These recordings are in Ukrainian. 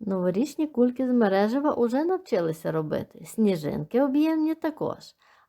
Новорічні кульки з мережева уже навчилися робити, сніжинки об'ємні також.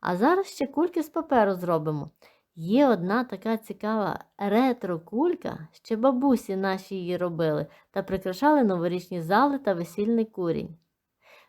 А зараз ще кульки з паперу зробимо. Є одна така цікава ретро-кулька, ще бабусі наші її робили та прикрашали новорічні зали та весільний курінь.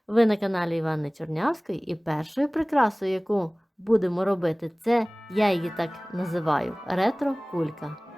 Ви на каналі Івани Чорнявської і першою прикрасою, яку будемо робити, це я її так називаю ретро-кулька.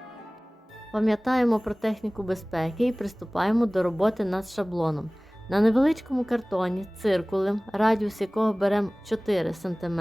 Пам'ятаємо про техніку безпеки і приступаємо до роботи над шаблоном. На невеличкому картоні циркулем, радіус якого беремо 4 см,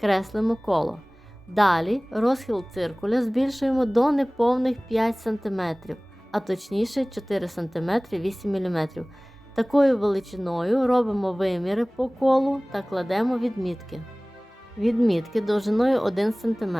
креслимо коло. Далі розхил циркуля збільшуємо до неповних 5 см, а точніше 4 см 8 мм. Такою величиною робимо виміри по колу та кладемо відмітки. Відмітки довжиною 1 см.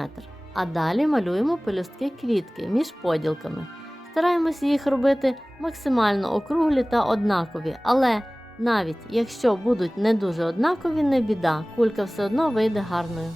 А далі малюємо пелюстки квітки між поділками. Стараємося їх робити максимально округлі та однакові, але навіть якщо будуть не дуже однакові, не біда, кулька все одно вийде гарною.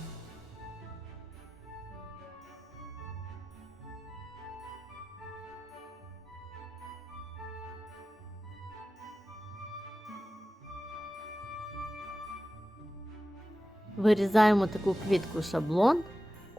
Вирізаємо таку квітку шаблон.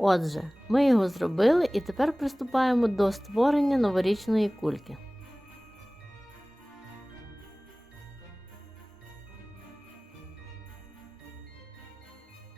Отже, ми його зробили і тепер приступаємо до створення новорічної кульки.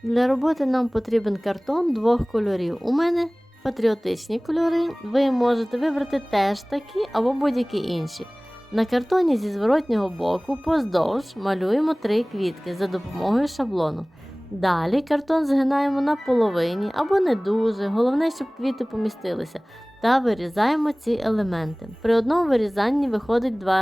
Для роботи нам потрібен картон двох кольорів. У мене патріотичні кольори. Ви можете вибрати теж такі або будь-які інші. На картоні зі зворотнього боку поздовж малюємо три квітки за допомогою шаблону. Далі картон згинаємо на половині або не дуже, головне, щоб квіти помістилися, та вирізаємо ці елементи. При одному вирізанні виходить два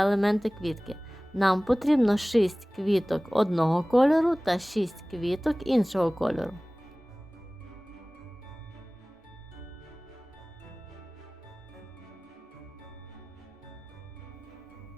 елементи квітки. Нам потрібно 6 квіток одного кольору та 6 квіток іншого кольору.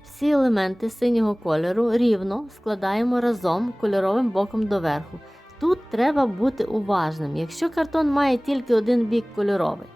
Всі елементи синього кольору рівно складаємо разом кольоровим боком доверху. Тут треба бути уважним, якщо картон має тільки один бік кольоровий.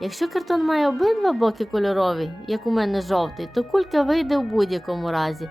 Якщо картон має обидва боки кольорові, як у мене жовтий, то кулька вийде в будь-якому разі.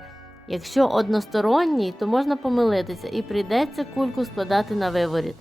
Якщо односторонній, то можна помилитися і прийдеться кульку складати на виворіт.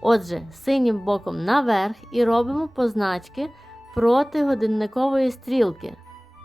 Отже, синім боком наверх і робимо позначки проти годинникової стрілки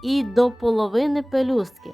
і до половини пелюстки.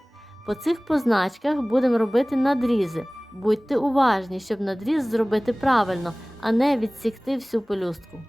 По цих позначках будемо робити надрізи. Будьте уважні, щоб надріз зробити правильно, а не відсікти всю пелюстку.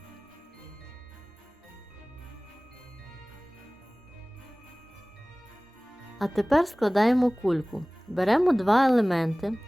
А тепер складаємо кульку. Беремо два елементи.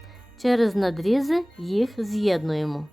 Через надрізи їх з'єднуємо.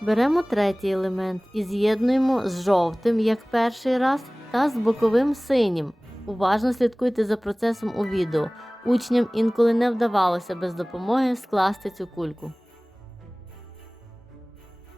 Беремо третій елемент і з'єднуємо з жовтим, як перший раз, та з боковим синім. Уважно слідкуйте за процесом у відео. Учням інколи не вдавалося без допомоги скласти цю кульку.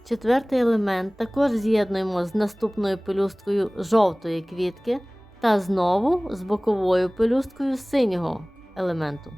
Четвертий елемент також з'єднуємо з наступною пелюсткою жовтої квітки та знову з боковою пелюсткою синього елементу.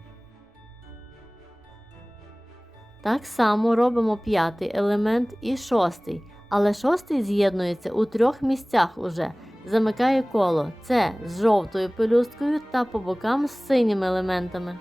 Так само робимо п'ятий елемент і шостий, але шостий з'єднується у трьох місцях уже. Замикає коло. Це з жовтою пелюсткою та по бокам з синіми елементами.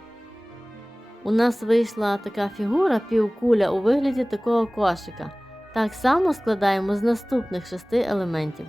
У нас вийшла така фігура півкуля у вигляді такого кошика. Так само складаємо з наступних шести елементів.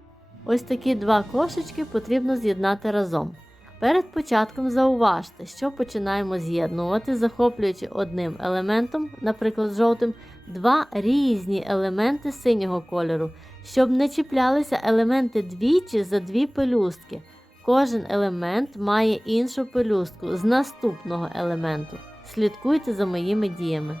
Ось такі два кошечки потрібно з'єднати разом. Перед початком зауважте, що починаємо з'єднувати, захоплюючи одним елементом, наприклад, жовтим, два різні елементи синього кольору, щоб не чіплялися елементи двічі за дві пелюстки. Кожен елемент має іншу пелюстку з наступного елементу. Слідкуйте за моїми діями.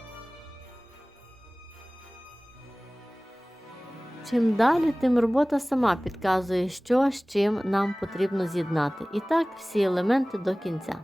Чим далі, тим робота сама підказує, що з чим нам потрібно з'єднати. І так всі елементи до кінця.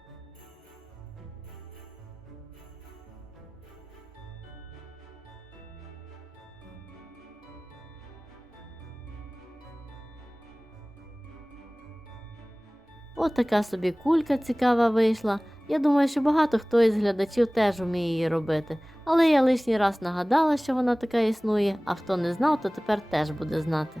Отака собі кулька цікава вийшла. Я думаю, що багато хто із глядачів теж вміє її робити. Але я лишній раз нагадала, що вона така існує, а хто не знав, то тепер теж буде знати.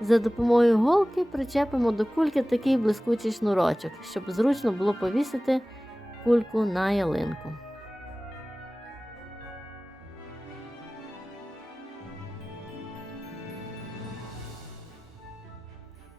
За допомогою голки причепимо до кульки такий блискучий шнурочок, щоб зручно було повісити кульку на ялинку.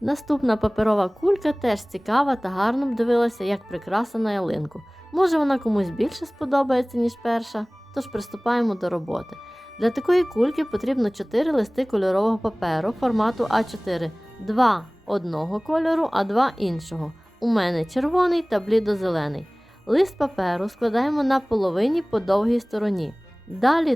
Наступна паперова кулька теж цікава та гарно б дивилася як прикраса на ялинку. Може вона комусь більше сподобається, ніж перша, тож приступаємо до роботи. Для такої кульки потрібно 4 листи кольорового паперу формату А4, 2 одного кольору, а 2 іншого. У мене червоний та блідозелений. Лист паперу складаємо на половині по довгій стороні. Далі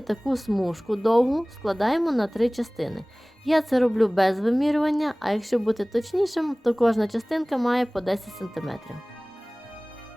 таку смужку довгу складаємо на три частини. Я це роблю без вимірювання, а якщо бути точнішим, то кожна частинка має по 10 см.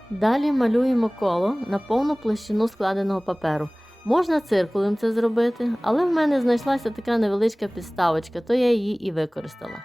Далі малюємо коло на повну площину складеного паперу. Можна циркулем це зробити, але в мене знайшлася така невеличка підставочка, то я її і використала.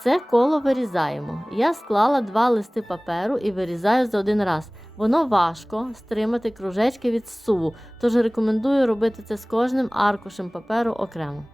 Це коло вирізаємо. Я склала два листи паперу і вирізаю за один раз. Воно важко стримати кружечки від суву, тож рекомендую робити це з кожним аркушем паперу окремо.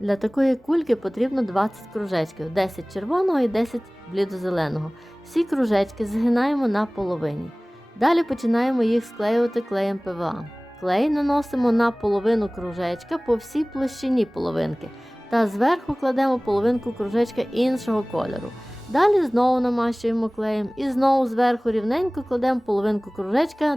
Для такої кульки потрібно 20 кружечків, 10 червоного і 10 блідозеленого. Всі кружечки згинаємо на половині. Далі починаємо їх склеювати клеєм ПВА. Клей наносимо на половину кружечка по всій площині половинки та зверху кладемо половинку кружечка іншого кольору. Далі знову намащуємо клеєм і знову зверху рівненько кладемо половинку кружечка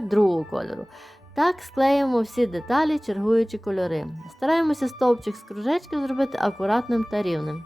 другого кольору. Так склеїмо всі деталі, чергуючи кольори. Стараємося стовпчик з кружечків зробити акуратним та рівним.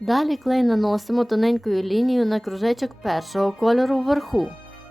Далі клей наносимо тоненькою лінією на кружечок першого кольору вверху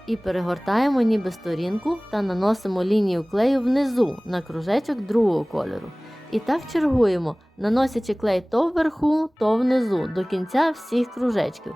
і перегортаємо ніби сторінку та наносимо лінію клею внизу на кружечок другого кольору. І так чергуємо, наносячи клей то вверху, то внизу до кінця всіх кружечків.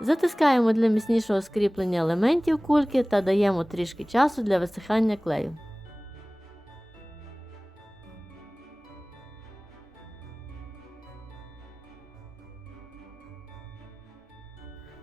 Затискаємо для міцнішого скріплення елементів кульки та даємо трішки часу для висихання клею.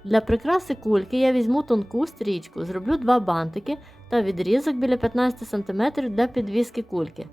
Для прикраси кульки я візьму тонку стрічку, зроблю два бантики та відрізок біля 15 см для підвіски кульки.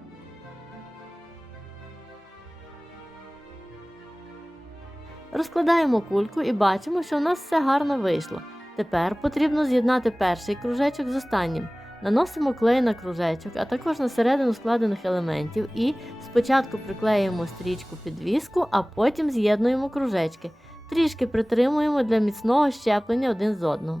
Розкладаємо кульку і бачимо, що у нас все гарно вийшло. Тепер потрібно з'єднати перший кружечок з останнім. Наносимо клей на кружечок, а також на середину складених елементів і спочатку приклеїмо стрічку підвіску, а потім з'єднуємо кружечки. Трішки притримуємо для міцного щеплення один з одного.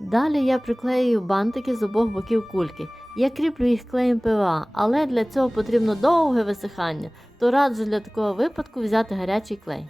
Далі я приклеюю бантики з обох боків кульки. Я кріплю їх клеєм ПВА, але для цього потрібно довге висихання, то раджу для такого випадку взяти гарячий клей.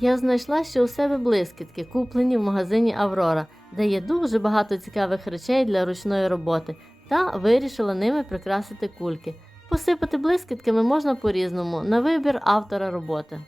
Я знайшла ще у себе блискітки, куплені в магазині Аврора, де є дуже багато цікавих речей для ручної роботи, та вирішила ними прикрасити кульки. Посипати блискітками можна по-різному, на вибір автора роботи.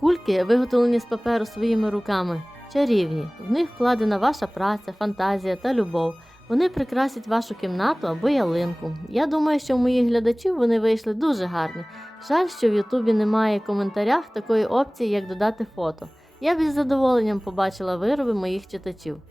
Кульки, виготовлені з паперу своїми руками, чарівні, в них вкладена ваша праця, фантазія та любов. Вони прикрасять вашу кімнату або ялинку. Я думаю, що в моїх глядачів вони вийшли дуже гарні. Жаль, що в Ютубі немає в коментарях такої опції, як додати фото. Я б із задоволенням побачила вироби моїх читачів.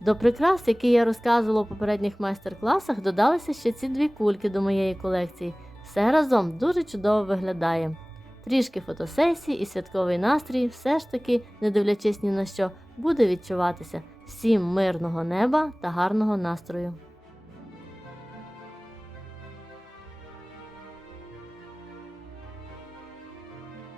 До прикрас, які я розказувала у попередніх майстер-класах, додалися ще ці дві кульки до моєї колекції. Все разом дуже чудово виглядає. Трішки фотосесії і святковий настрій, все ж таки, не дивлячись ні на що, буде відчуватися. Всім мирного неба та гарного настрою!